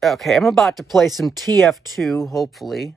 Okay, I'm about to play some TF2, hopefully,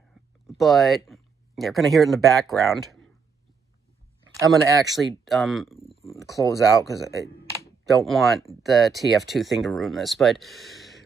but you're going to hear it in the background. I'm going to actually um, close out because I don't want the TF2 thing to ruin this. But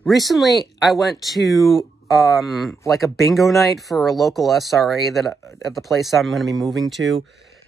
recently, I went to um, like a bingo night for a local SRA that at the place I'm going to be moving to.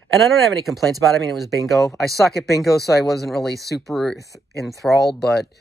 And I don't have any complaints about it. I mean, it was bingo. I suck at bingo, so I wasn't really super enthralled, but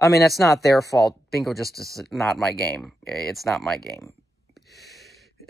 I mean, that's not their fault. Bingo just is not my game. It's not my game.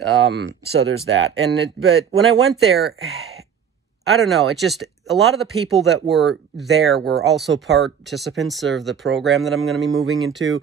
Um, so there's that. And it, but when I went there, I don't know. It just a lot of the people that were there were also participants of the program that I'm going to be moving into.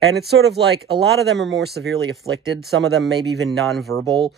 And it's sort of like a lot of them are more severely afflicted. Some of them maybe even nonverbal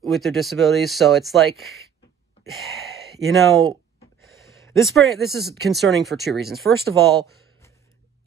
with their disabilities. So it's like, you know, this this is concerning for two reasons. First of all,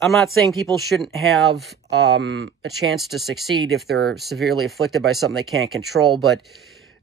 I'm not saying people shouldn't have um, a chance to succeed if they're severely afflicted by something they can't control. But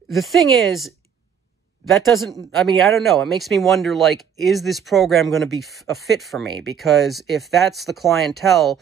the thing is, that doesn't, I mean, I don't know. It makes me wonder, like, is this program going to be a fit for me? Because if that's the clientele,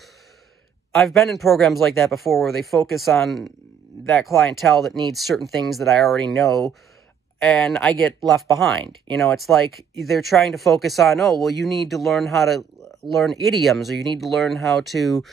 I've been in programs like that before where they focus on that clientele that needs certain things that I already know and I get left behind. You know, it's like they're trying to focus on, oh, well, you need to learn how to learn idioms or you need to learn how to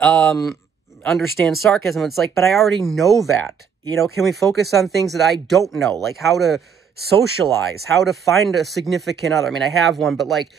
um, understand sarcasm. It's like, but I already know that. You know, can we focus on things that I don't know, like how to socialize, how to find a significant other? I mean, I have one, but like,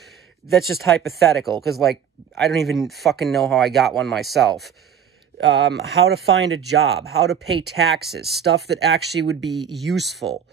that's just hypothetical because, like, I don't even fucking know how I got one myself. Um, how to find a job, how to pay taxes, stuff that actually would be useful.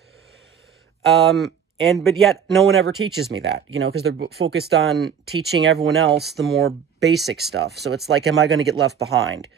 Um, and but yet no one ever teaches me that you know because they're focused on teaching everyone else the more basic stuff. So it's like am i going to get left behind?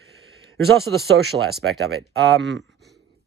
There's also the social aspect of it. Um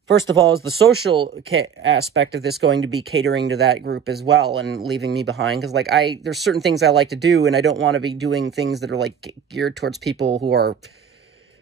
first of all is the social aspect of this going to be catering to that group as well and leaving me behind? Because like i there's certain things i like to do and i don't want to be doing things that are like geared towards people who are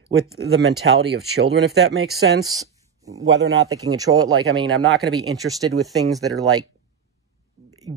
with the mentality of children if that makes sense. Whether or not they can control it like i mean i'm not going to be interested with things that are like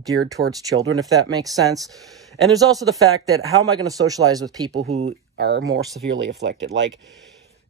geared towards children, if that makes sense. And there's also the fact that how am I going to socialize with people who are more severely afflicted? Like,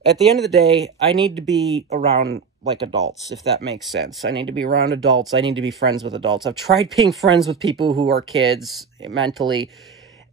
at the end of the day, I need to be around like adults, if that makes sense. I need to be around adults. I need to be friends with adults. I've tried being friends with people who are kids mentally.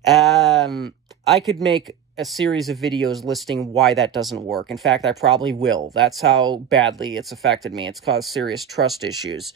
Um, I could make a series of videos listing why that doesn't work. In fact, I probably will. That's how badly it's affected me. It's caused serious trust issues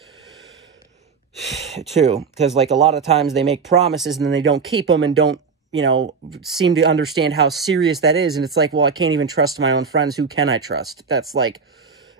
too because like a lot of times they make promises and then they don't keep them and don't you know seem to understand how serious that is. And it's like well i can't even trust my own friends. Who can i trust? That's like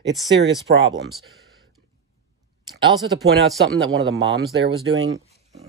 it's serious problems. I also have to point out something that one of the moms there was doing.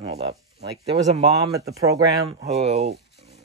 Hold up. Like there was a mom at the program who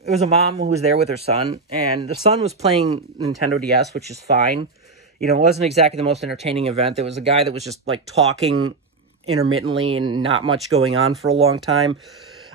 it was a mom who was there with her son and the son was playing nintendo ds which is fine. You know it wasn't exactly the most entertaining event. There was a guy that was just like talking intermittently and not much going on for a long time.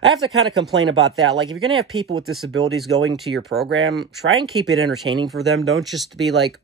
I have to kind of complain about that. Like, if you're going to have people with disabilities going to your program, try and keep it entertaining for them. Don't just be like,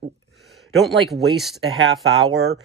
don't like waste a half hour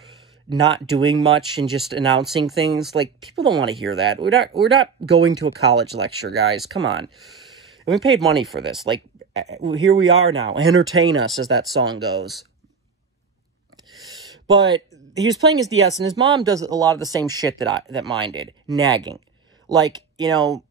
not doing much and just announcing things. Like, people don't want to hear that. We're not, we're not going to a college lecture, guys. Come on. And we paid money for this. Like, here we are now. Entertain us, as that song goes. But he was playing his DS, and his mom does a lot of the same shit that I that mine did, nagging. Like you know,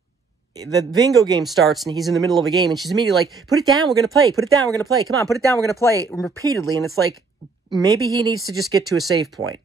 the bingo game starts, and he's in the middle of a game, and she's immediately like, "Put it down, we're gonna play. Put it down, we're gonna play. Come on, put it down, we're gonna play." Repeatedly, and it's like maybe he needs to just get to a save point.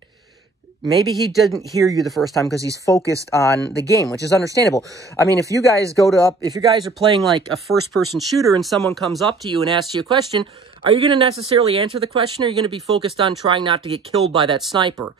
Maybe he didn't hear you the first time because he's focused on the game, which is understandable. I mean, if you guys go to up, if you guys are playing like a first-person shooter and someone comes up to you and asks you a question, are you going to necessarily answer the question, or are you going to be focused on trying not to get killed by that sniper?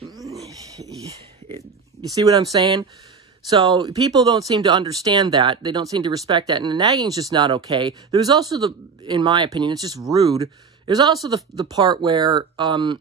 You see what I'm saying? So people don't seem to understand that. They don't seem to respect that. And the nagging's just not okay. There's also the, in my opinion, it's just rude. There's also the, the part where um,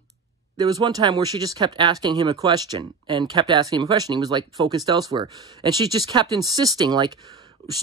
there was one time where she just kept asking him a question and kept asking him a question. He was like focused elsewhere. And she just kept insisting like,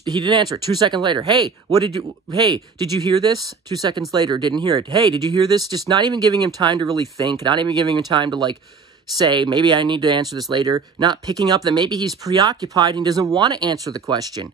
he didn't answer it. Two seconds later, hey, what did you, hey, did you hear this? Two seconds later, didn't hear it. Hey, did you hear this? Just not even giving him time to really think, not even giving him time to like say, maybe I need to answer this later. Not picking up that maybe he's preoccupied and doesn't want to answer the question.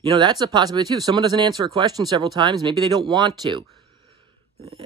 You know, that's a possibility too. If someone doesn't answer a question several times, maybe they don't want to.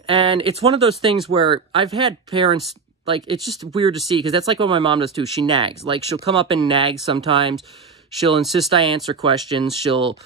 And it's one of those things where I've had parents, like, it's just weird to see because that's like what my mom does too. She nags. Like, she'll come up and nag sometimes. She'll insist I answer questions. She'll,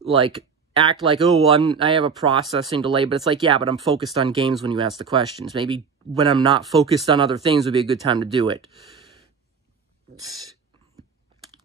like, act like, oh, I'm, I have a processing delay. But it's like, yeah, but I'm focused on games when you ask the questions. Maybe when I'm not focused on other things would be a good time to do it.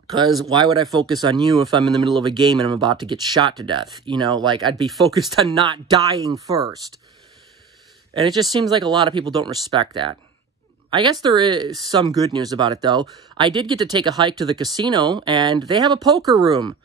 Because why would I focus on you if I'm in the middle of a game and I'm about to get shot to death? You know, like, I'd be focused on not dying first. And it just seems like a lot of people don't respect that. I guess there is some good news about it, though. I did get to take a hike to the casino, and they have a poker room.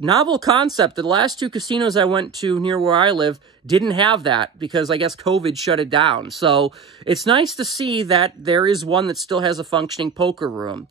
Novel concept. The last two casinos I went to near where I live didn't have that because I guess COVID shut it down. So it's nice to see that there is one that still has a functioning poker room.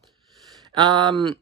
Um,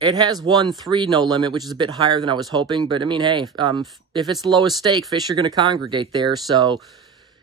it has one three no limit, which is a bit higher than I was hoping. But I mean, hey, um, if it's the lowest stake, fish are going to congregate there. So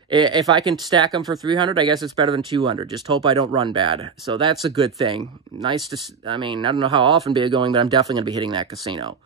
if I can stack them for 300, I guess it's better than 200. Just hope I don't run bad. So that's a good thing. Nice to, I mean, I don't know how often be going, but I'm definitely going to be hitting that casino.